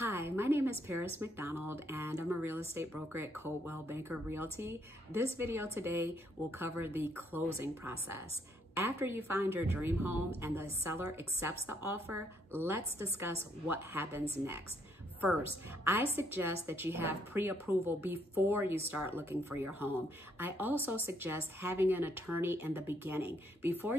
Hi, my name is Paris McDonald and I'm a real estate broker at Coldwell Banker Realty. This video today will cover the closing process. After you find your dream home and the seller accepts the offer, let's discuss what happens next. First, I suggest that you have pre-approval before you start looking for your home. I also suggest having an attorney in the beginning, before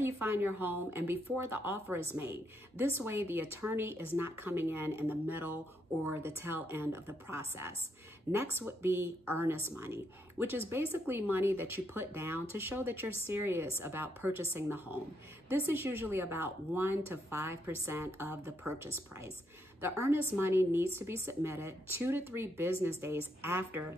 you find your home and before the offer is made. This way, the attorney is not coming in in the middle or the tail end of the process. Next would be earnest money, which is basically money that you put down to show that you're serious about purchasing the home. This is usually about 1 to 5% of the purchase price. The earnest money needs to be submitted two to three business days after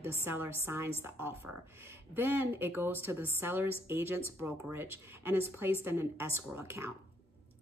the seller signs the offer. Then it goes to the seller's agent's brokerage and is placed in an escrow account.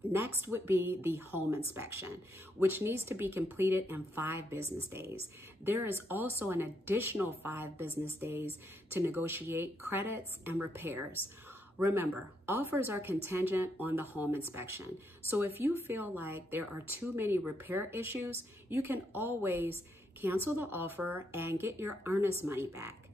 Next would be the home inspection, which needs to be completed in five business days. There is also an additional five business days to negotiate credits and repairs. Remember, offers are contingent on the home inspection. So if you feel like there are too many repair issues, you can always cancel the offer and get your earnest money back.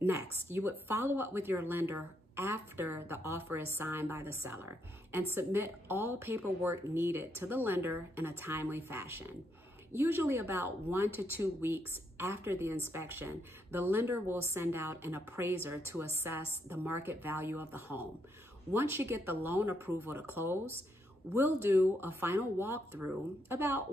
Next, you would follow up with your lender after the offer is signed by the seller and submit all paperwork needed to the lender in a timely fashion. Usually about one to two weeks after the inspection, the lender will send out an appraiser to assess the market value of the home. Once you get the loan approval to close, we'll do a final walkthrough about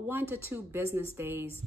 one to two business days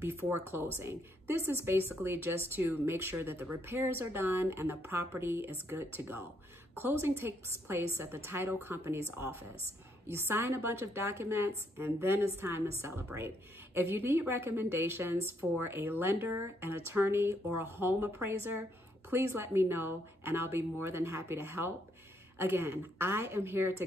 before closing. This is basically just to make sure that the repairs are done and the property is good to go. Closing takes place at the title company's office. You sign a bunch of documents and then it's time to celebrate. If you need recommendations for a lender, an attorney, or a home appraiser, please let me know and I'll be more than happy to help. Again, I am here to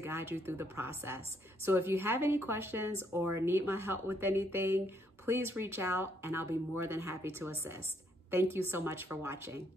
guide you through the process. So if you have any questions or need my help with anything, please reach out and I'll be more than happy to assist. Thank you so much for watching.